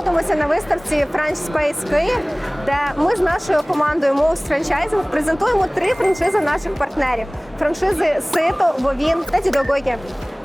знаходимося на виставці French Space Київ, де ми з нашою командою Moves Franchising презентуємо три франшизи наших партнерів: франшизи Сито, Вовін та Дідогогі.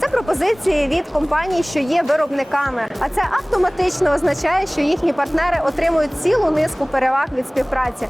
Це пропозиції від компаній, що є виробниками, а це автоматично означає, що їхні партнери отримують цілу низку переваг від співпраці.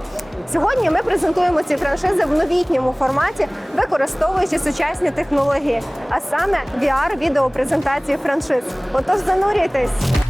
Сьогодні ми презентуємо ці франшизи в новітньому форматі, використовуючи сучасні технології, а саме VR відеопрезентації франшиз. Отож, занурюйтесь.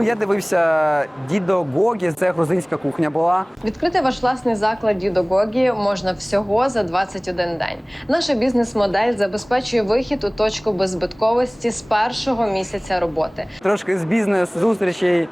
Ну, Я дивився Дідо Гогі, це грузинська кухня була. Відкрити ваш власний заклад Дідо Гогі можна всього за 21 день. Наша бізнес-модель забезпечує вихід у точку беззбитковості з першого місяця роботи. Трошки з бізнес-зустрічей е,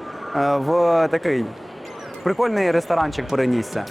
в такий прикольний ресторанчик перенісся.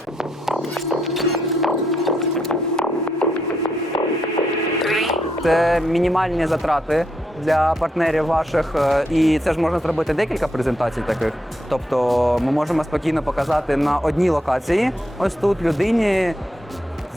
Це мінімальні затрати для партнерів ваших, е, і це ж можна зробити декілька презентацій таких. Тобто ми можемо спокійно показати на одній локації. Ось тут людині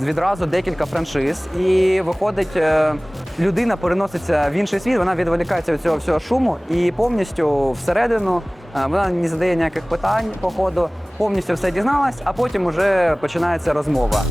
відразу декілька франшиз, і виходить, е, людина переноситься в інший світ, вона відволікається від цього всього шуму і повністю всередину е, вона не задає ніяких питань по ходу, повністю все дізналась, а потім вже починається розмова.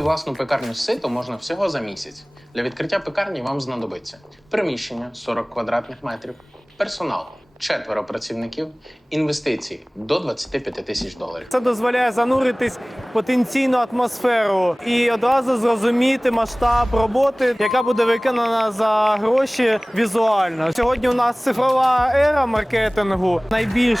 Власну пекарню з сито можна всього за місяць. Для відкриття пекарні вам знадобиться приміщення 40 квадратних метрів, персонал, четверо працівників, інвестиції до 25 тисяч доларів. Це дозволяє зануритись в потенційну атмосферу і одразу зрозуміти масштаб роботи, яка буде виконана за гроші візуально. Сьогодні у нас цифрова ера маркетингу. Найбільш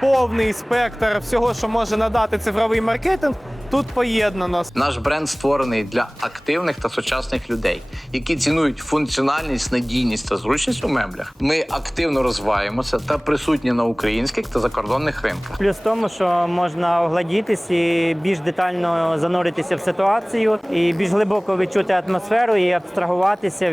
повний спектр всього, що може надати цифровий маркетинг, тут поєднано. Наш бренд створений для активних та сучасних людей, які цінують функціональність, надійність та зручність у меблях. Ми активно розвиваємося та присутні на українських та закордонних ринках. Плюс в тому, що можна оглядітись і більш детально зануритися в ситуацію, і більш глибоко відчути атмосферу і абстрагуватися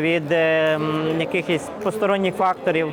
від е, якихось посторонніх факторів.